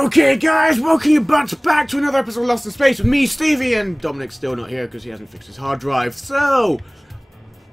Okay, guys, welcome you bunch back to another episode of Lost in Space with me, Stevey, and Dominic's still not here because he hasn't fixed his hard drive. So,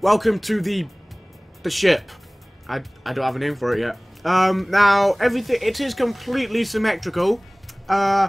welcome to the the ship. I I don't have a name for it yet. Um, now everything it is completely symmetrical. Uh,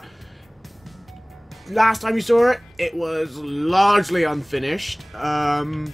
last time you saw it, it was largely unfinished. Um.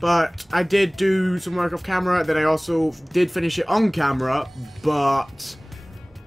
But I did do some work off camera, then I also did finish it on camera, but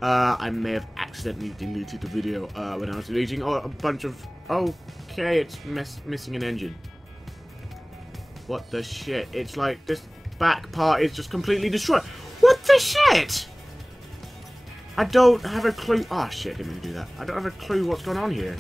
uh, I may have accidentally deleted the video uh, when I was deleting oh, a bunch of... Okay, it's missing an engine. What the shit? It's like this back part is just completely destroyed. What the shit? I don't have a clue. Oh shit, didn't mean to do that. I don't have a clue what's going on here.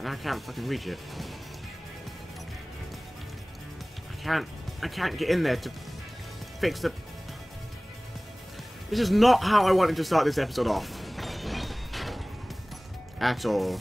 And I can't fucking reach it I can't, I can't get in there to fix the... This is not how I wanted to start this episode off. At all.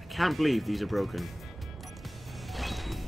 I can't believe these are broken.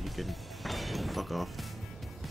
You can fuck off.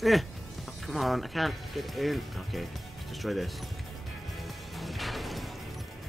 Eh! Oh, come on, I can't get in. Okay, destroy this.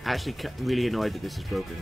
Actually, really annoyed that this is broken.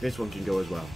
This one can go as well.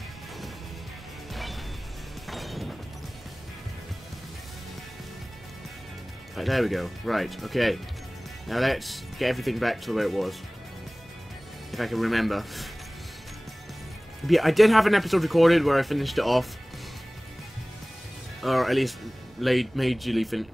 Right, there we go. Right, okay. Now let's get everything back to the way it was. If I can remember. But yeah, I did have an episode recorded where I finished it off. Or at least laid majorly fin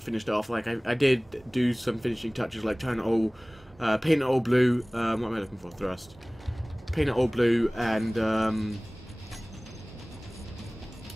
finished it off. Like, I, I did do some finishing touches, like turn it all, uh, paint it all blue. Um, what am I looking for? Thrust. Paint it all blue and, um,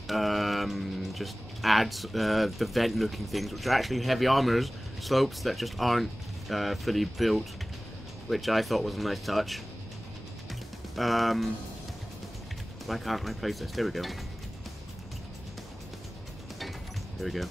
um, just adds uh, the vent looking things, which are actually heavy armors, slopes that just aren't uh, fully built, which I thought was a nice touch. Um, why can't I place this? There we go. There we go.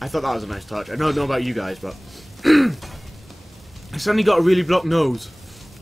I thought that was a nice touch. I don't know about you guys, but I suddenly got a really blocked nose,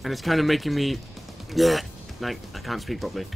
and it's kind of making me, yeah, like I can't speak properly.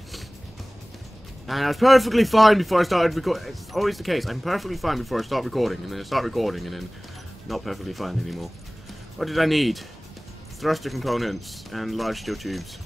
And I was perfectly fine before I started recording. It's always the case. I'm perfectly fine before I start recording, and then I start recording, and then not perfectly fine anymore. What did I need? Thruster components and large steel tubes.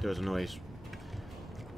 There's a noise.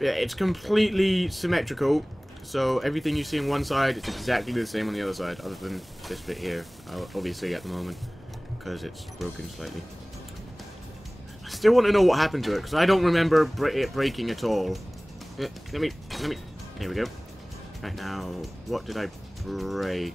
Yeah, it's completely symmetrical. So everything you see on one side, it's exactly the same on the other side, other than this bit here, obviously at the moment, because it's broken slightly still want to know what happened to it, because I don't remember it breaking at all. Uh, let me, let me, here we go. Right now, what did I break?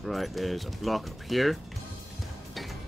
Right, there's a block up here.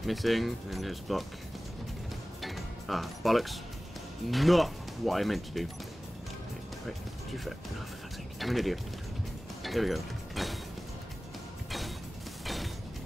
Missing, and there's a block. Ah, bollocks. Not what I meant to do. Wait, too fat. Oh, for fuck's sake. I'm an idiot. There we go.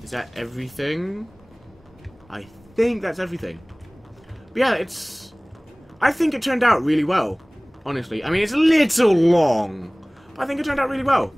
Is that everything? I think that's everything. But yeah, it's... I think it turned out really well, honestly. I mean, it's a little long, but I think it turned out really well.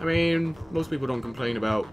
I mean, most people don't complain about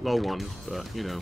long ones, but, you know.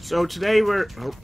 So today we're... Oh,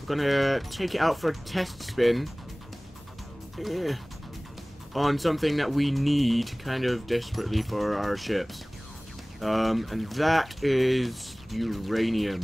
we're gonna take it out for a test spin. Yeah. On something that we need kind of desperately for our ships. Um, and that is uranium.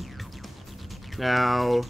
Now,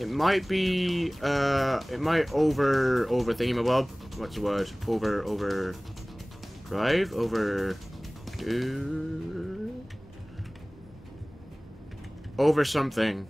it might be, uh, it might over, over thingamabob. What's the word? Over, over, drive? Over, do? Over something.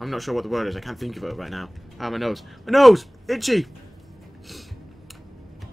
I'm not sure what the word is. I can't think of it right now. Ah, my nose. My nose! Itchy!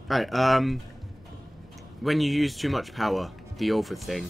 Alright, um... When you use too much power, the over thing.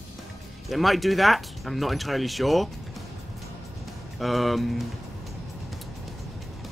It might do that. I'm not entirely sure. Um,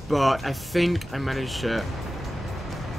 but I think I managed to...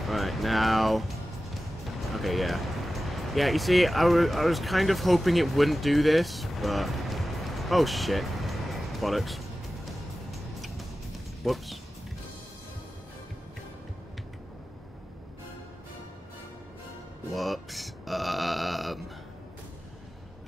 Right, now... Okay, yeah. Yeah, you see, I, I was kind of hoping it wouldn't do this, but... Oh, shit. Bollocks. Whoops.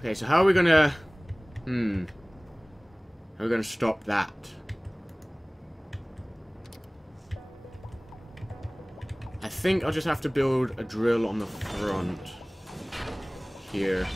Okay, so how are we gonna... Hmm. How are we gonna stop that? I think I'll just have to build a drill on the front here.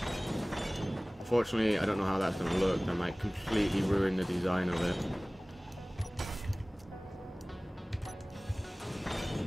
Unfortunately, I don't know how that's going to look. That might completely ruin the design of it.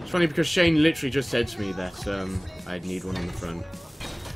It's funny because Shane literally just said to me that um, I'd need one on the front.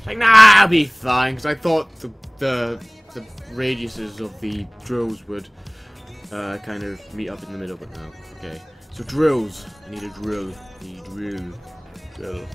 Like, nah, I'll be fine, because I thought the, the, the radiuses of the drills would uh, kind of meet up in the middle, but no. Okay. So drills. I need a drill. I need a drill. Drill.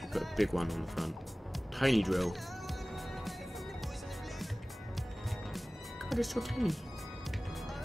Should put a big one on the front. Tiny drill. God, it's so tiny.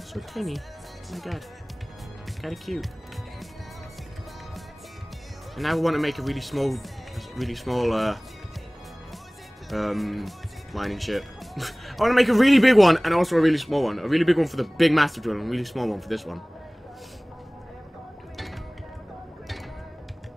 So tiny. Oh my god. Kinda cute. And now I want to make a really small, really small, uh, um, mining ship. I want to make a really big one and also a really small one. A really big one for the big master drill and a really small one for this one.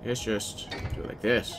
Let's just do it like this.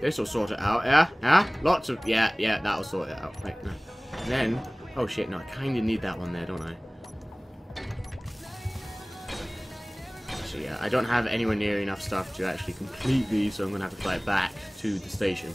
This will sort it out, yeah? Yeah? Lots of... Yeah, yeah, that'll sort it out. Right, now. then... Oh, shit, no, I kind of need that one there, don't I? So, yeah, I don't have anywhere near enough stuff to actually complete these, so I'm going to have to fly back to the station.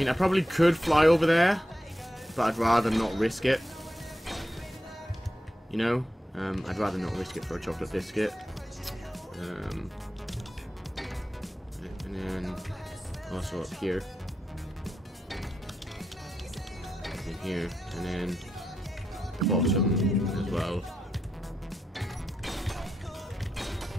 Mean, I probably could fly over there, but I'd rather not risk it. You know? Um, I'd rather not risk it for a chocolate biscuit. Um, and then also up here. In here. And then the bottom as well.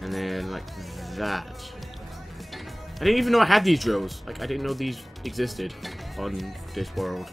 And then like that. I didn't even know I had these drills. Like, I didn't know these existed on this world.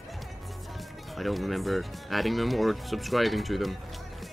I don't remember adding them or subscribing to them.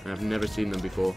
I've never seen them before.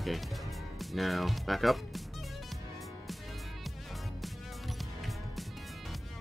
Okay. Now, back up.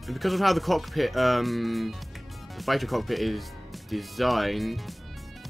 And because of how the cockpit, um, the fighter cockpit is designed,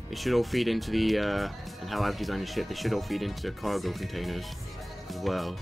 it should all feed into the, uh, and how I've designed the ship, it should all feed into cargo containers as well.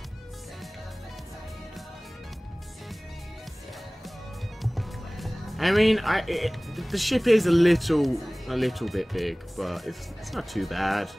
I mean, I it, the ship is a little, a little bit big, but it's, it's not too bad.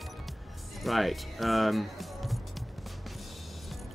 Right, um,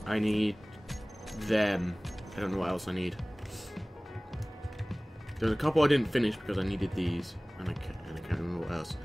I need them. I don't know what else I need. There's a couple I didn't finish because I needed these, and I can't, and I can't remember what else.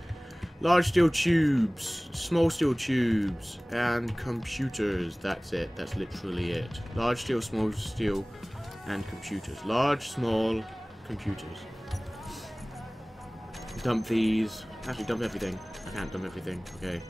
Large steel tubes, small steel tubes, and computers. That's it. That's literally it. Large steel, small steel, and computers. Large, small, computers. Dump these. Actually, dump everything. I can't dump everything. Okay.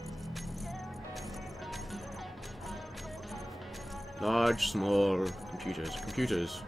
Large, small, computers. Computers.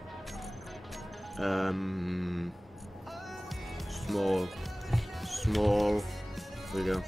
Um. Small. Small. There we go.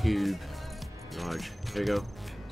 Cube. Large. There we go.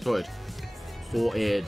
Sorted. Sorted.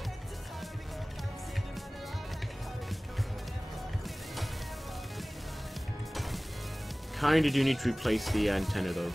Kinda do need to replace the antenna though.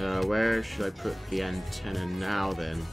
Uh, where should I put the antenna now then?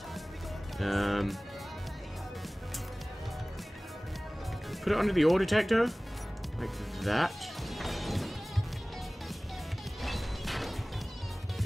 Um, put it under the ore detector? Like that?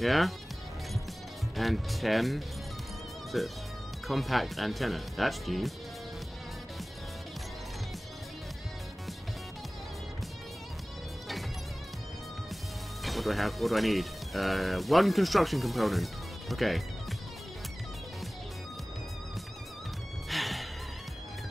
Yeah? And 10. What's this? Compact antenna. That's new. What do I have? What do I need? Uh, one construction component. Okay.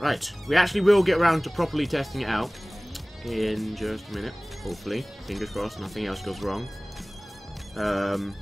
Right, we actually will get around to properly testing it out in just a minute, hopefully. Fingers crossed, nothing else goes wrong. Um,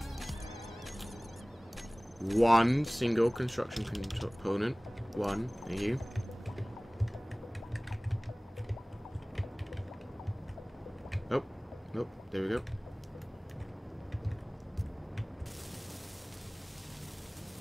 one single construction component. One, thank you. Nope, nope, there we go.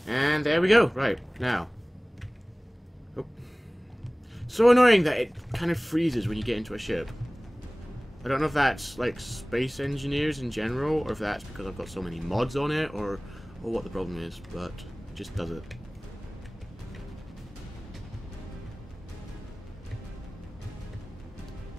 And there we go. Right, now. So annoying that it kind of freezes when you get into a ship. I don't know if that's like space engineers in general, or if that's because I've got so many mods on it, or, or what the problem is, but it just does it.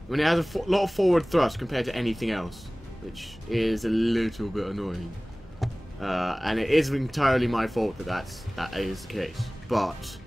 I mean, it has a lot of forward thrust compared to anything else, which is a little bit annoying. Uh, and it is entirely my fault that that's, that is the case. But,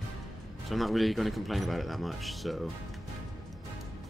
so I'm not really going to complain about it that much, so...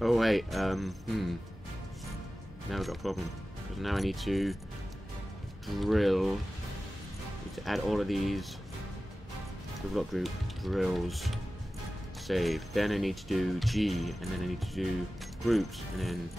Oh wait, um, hmm. Now I've got a problem. Because now I need to drill. Need to add all of these. We've got group drills. Save. Then I need to do G, and then I need to do groups, and then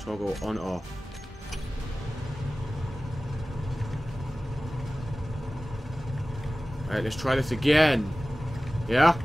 toggle on off. Alright, let's try this again. Yeah?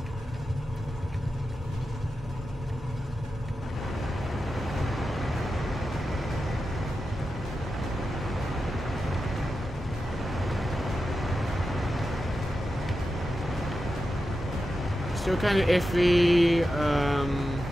Still kind of iffy. Um,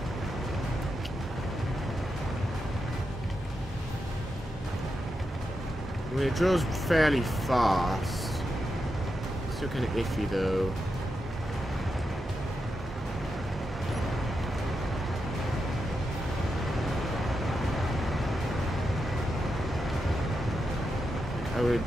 mean, it drills fairly fast. Still kind of iffy though. I would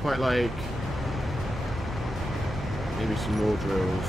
quite like maybe some more drills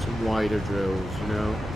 Some wider drills, you know?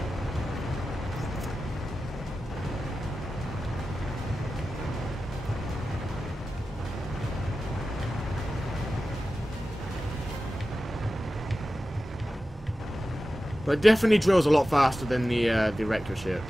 But definitely drills a lot faster than the uh, the Rector ship.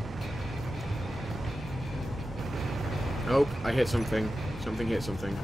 Oh, I hit something. Something hit something.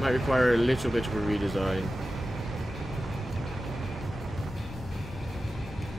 Might require a little bit of a redesign.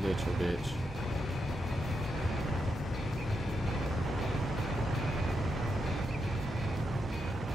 Little bit.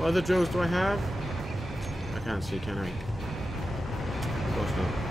What other drills do I have? I can't see, can I? Of course not.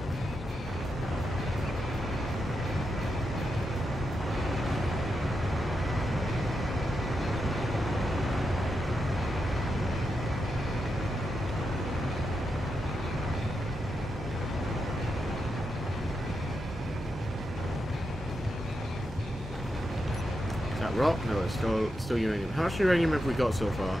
Rock? No, it's still, still uranium. How much uranium have we got so far?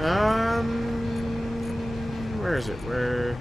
Um, where is it? Where?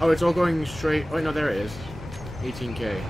Oh, it's all going straight. Oh, no, there it is. 18k.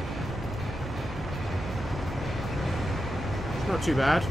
It's not too bad.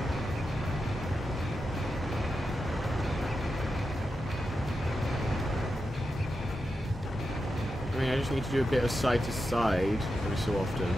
Just need to do a bit of side to side every so often.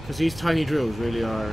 Because these tiny drills really are...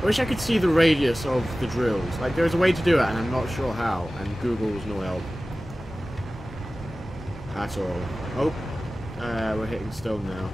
I wish I could see the radius of the drills. Like, there's a way to do it, and I'm not sure how, and Google's no help. At all. Oh, uh, we're hitting stone now.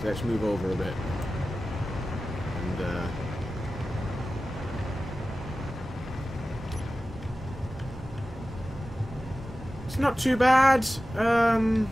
So let's move over a bit. And, uh... It's not too bad. Um,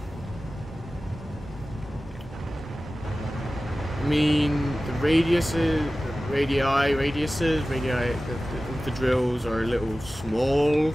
I mean, the radiuses, radii, radiuses, radii, the, the, the drills are a little small.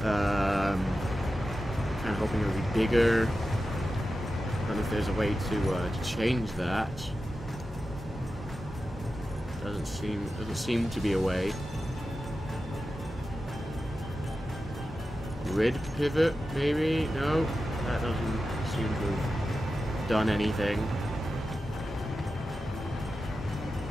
Um, kind of hoping it'll be bigger. I don't know if there's a way to uh, to change that. Doesn't seem doesn't seem to be a way. Grid pivot, maybe? No? That doesn't seem to have done anything.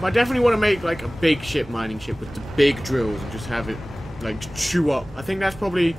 But I definitely want to make like a big ship mining ship with the big drills and just have it like chew up. I think that's probably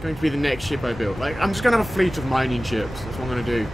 going to be the next ship I build. Like I'm just gonna have a fleet of mining ships. That's what I'm gonna do.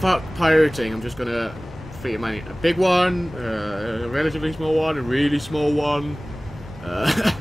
Fuck pirating. I'm just gonna fleet of mining. A big one, uh, a relatively small one, a really small one. Uh,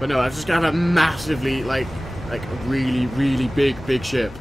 but no, I just got a massively, like, like a really, really big, big ship.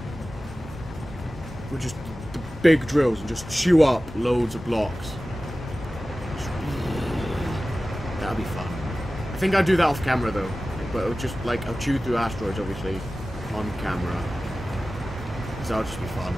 With just the big drills and just chew up loads of blocks. That'll be fun. I think I'd do that off camera though. But just, like, I'll chew through asteroids, obviously, on camera. Because that'll just be fun.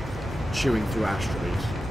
Chewing through asteroids.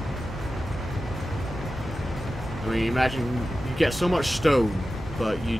I mean, imagine you get so much stone, but you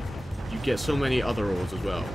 you get so many other ores as well.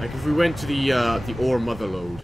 Like if we went to the uh, the ore mother lode,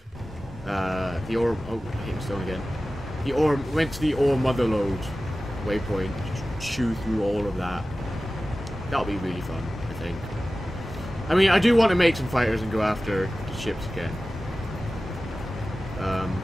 uh, the ore oh hitting stone again. The ore went to the ore mother lode waypoint, chew through all of that. That'll be really fun, I think. I mean, I do want to make some fighters and go after the ships again. Um,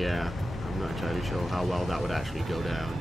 yeah, I'm not entirely sure how well that would actually go down.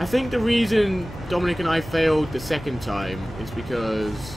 I think the reason Dominic and I failed the second time is because,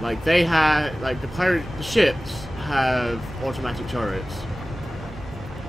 like, they had, like, the pirate, the ships have automatic turrets.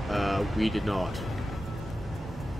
Uh, we did not.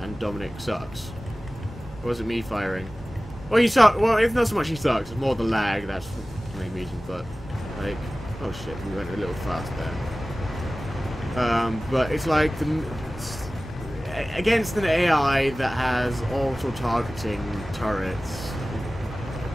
And Dominic sucks. It wasn't me firing. Well, he sucks. Well, it's not so much he sucks. It's more the lag. That's the main reason. But, like, oh shit, we went a little fast there. Um, but it's like the against an AI that has auto-targeting turrets,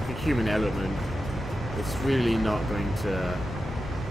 the human element, it's really not going to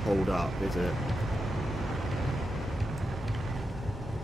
hold up, is it?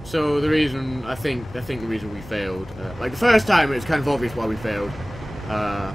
So the reason I think I think the reason we failed, uh, like the first time, it was kind of obvious why we failed. Uh,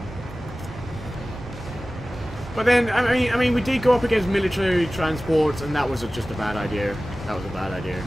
but then I mean, I mean, we did go up against military transports, and that was a, just a bad idea. That was a bad idea.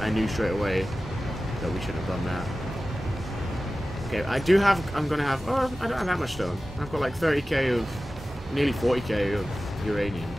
I knew straight away that we should have done that. Okay, I do have, I'm going to have, oh, I don't have that much stone. I've got like 30k of, nearly 40k of uranium.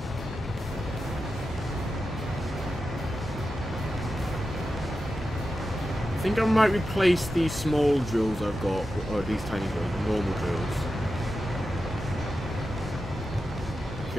I think I might replace these small drills I've got, or these tiny drills, normal drills.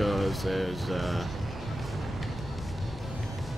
Because there's, uh,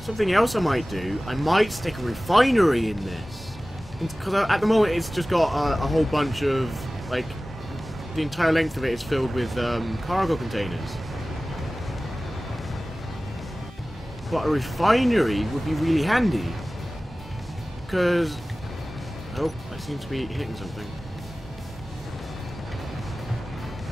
Something else I might do, I might stick a refinery in this. Because at the moment it's just got a, a, whole bunch of, like, the entire length of it is filled with um, cargo containers. But a refinery would be really handy. Because... Oh, I seem to be hitting something.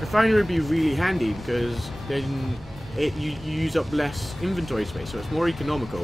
Refinery would be really handy because then it you, you, use up less inventory space, so it's more economical.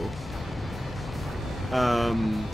Um,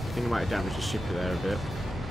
I think I might have damaged the ship there a bit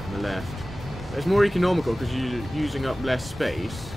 on the left. But it's more economical because you're using up less space.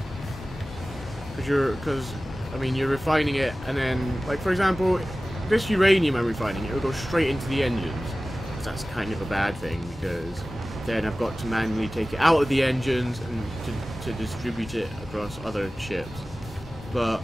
Because you're, because I mean, you're refining it, and then, like for example, this uranium I'm refining, it will go straight into the engines. That's kind of a bad thing because then I've got to manually take it out of the engines and to, to distribute it across other ships but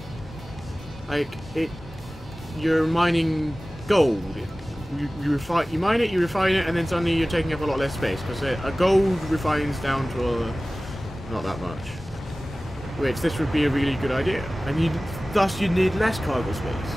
like it, you're mining gold. You, you refine, you mine it, you refine it, and then suddenly you're taking up a lot less space because uh, a gold refines down to a, not that much. Which this would be a really good idea, and you thus you'd need less cargo space.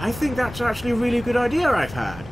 I think that's actually a really good idea I've had.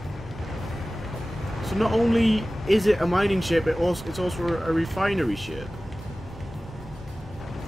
So not only is it a mining ship, it also it's also a refinery ship.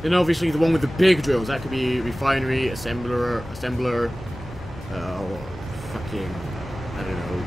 And obviously the one with the big drills, that could be refinery, assembler, assembler, uh, or fucking, I don't know,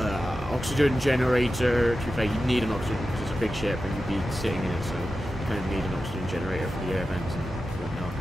uh, oxygen generator. To be fair, you need an oxygen because it's a big ship and you'd be sitting in it, so you kind of need an oxygen generator for the air vents and whatnot.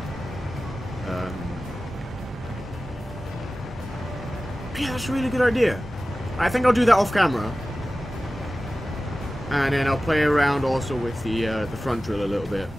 Um, yeah, that's a really good idea. I think I'll do that off camera. And then I'll play around also with the uh, the front drill a little bit.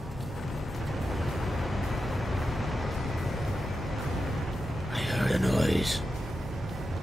I heard a noise.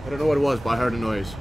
I don't know what it was, but I heard a noise.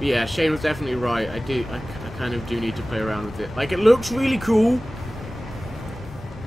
yeah, Shane was definitely right. I do, I, I kind of do need to play around with it. Like, it looks really cool.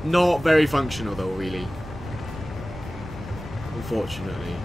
Not very functional, though, really. Unfortunately.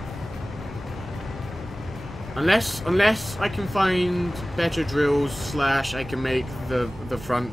Unless unless I can find better drills slash I can make the the front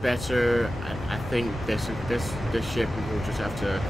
better. I, I think this this this ship will just have to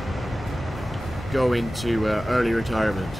go into uh, early retirement.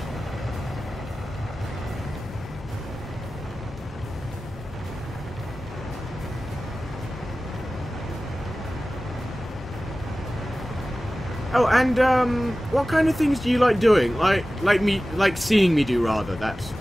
Oh, and um, what kind of things do you like doing? Like, like me, like seeing me do rather. That's,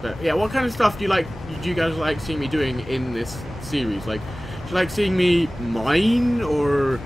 but yeah. What kind of stuff do you like? Do you guys like seeing me doing in this series? Like, do you like seeing me mine or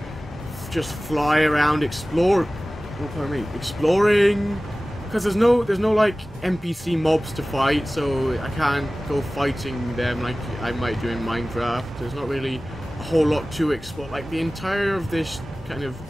just fly around, explore? What pardon me, exploring? Because there's no, there's no like NPC mobs to fight, so I can't go fighting them like I might do in Minecraft. There's not really a whole lot to explore. Like the entire of this kind of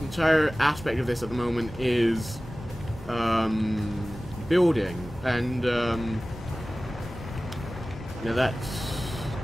entire aspect of this at the moment is um, building, and um, you know that's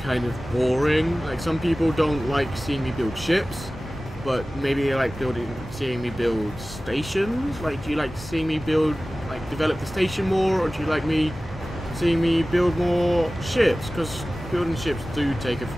kind of boring. Like some people don't like seeing me build ships, but maybe they like building, seeing me build stations. Like, do you like seeing me build, like, develop the station more, or do you like me seeing me build more ships? Because building ships do take a,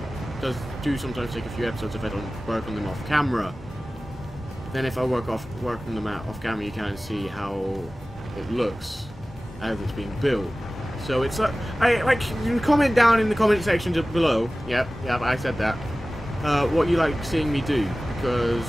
does do sometimes take a few episodes if I don't work on them off camera. Then if I work off work on the out off camera, you can see how it looks as it's being built. So it's uh, I like you can comment down in the comment section just below. Yep, yep, I said that. Uh, what you like seeing me do, because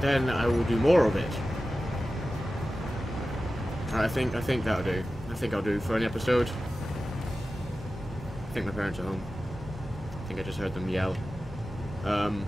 then I will do more of it. I think I think that'll do. I think I'll do for an episode. I think my parents are home. I think I just heard them yell. Um.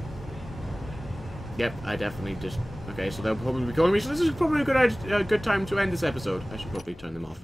Yep, I definitely just... Okay, so they'll probably be calling me, so this is probably a good uh, good time to end this episode. I should probably turn them off.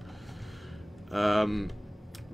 Um,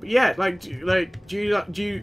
but yeah, like, do, like, do you, do you...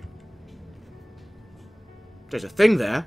There's a thing there.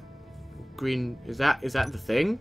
Green, is that, is that the thing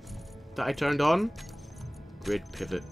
that I turned on? Grid pivot.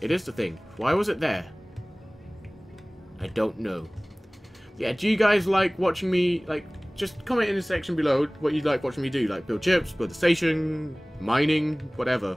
It is the thing. Why was it there? I don't know. Yeah, do you guys like watching me, like, just comment in the section below what you'd like watching me do. Like build chips, build the station, mining, whatever.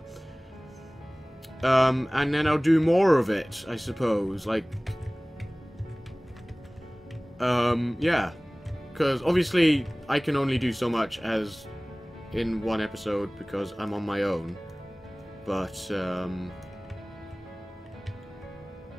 Um, and then I'll do more of it, I suppose. Like, um, yeah. Because obviously I can only do so much as in one episode because I'm on my own. But, um...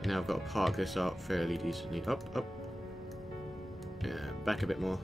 Now I've got to park this up fairly decently. Up, up. Yeah, back a bit more.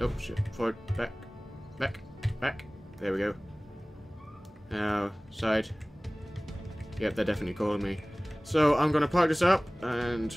Oh, shit. Forward, back, back, back. There we go. Now, side. Yep, they're definitely calling me. So, I'm going to park this up and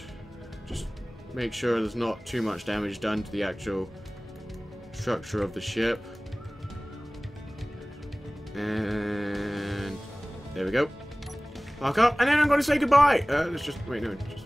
just make sure there's not too much damage done to the actual structure of the ship. And there we go. Park up, and then I'm going to say goodbye. Uh, let's just, wait, no, just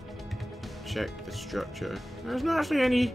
check the structure. There's not actually any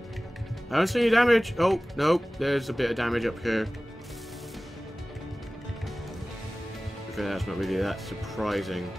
I don't see any damage. Oh, nope. There's a bit of damage up here. Think that's not really that surprising.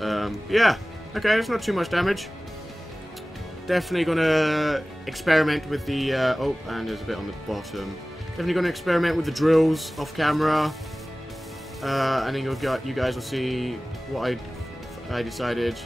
Um, yeah. Okay, it's not too much damage. Definitely gonna experiment with the, uh, oh, and there's a bit on the bottom. Definitely gonna experiment with the drills off camera. Uh, and then you'll got, you guys will see what I, I decided,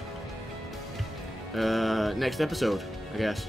uh, next episode, I guess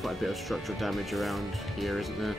quite a bit of structural damage around here, isn't there?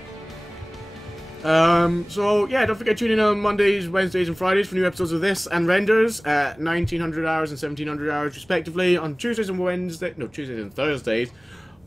Um, so, yeah, don't forget to tune in on Mondays, Wednesdays, and Fridays for new episodes of this and Renders at 1900 hours and 1700 hours, respectively. On Tuesdays and Wednesdays, no, Tuesdays and Thursdays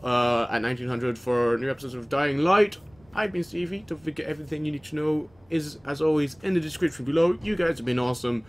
uh, at 1900 for new episodes of Dying Light. I've been Stevey. Don't forget everything you need to know is, as always, in the description below. You guys have been awesome.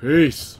Peace.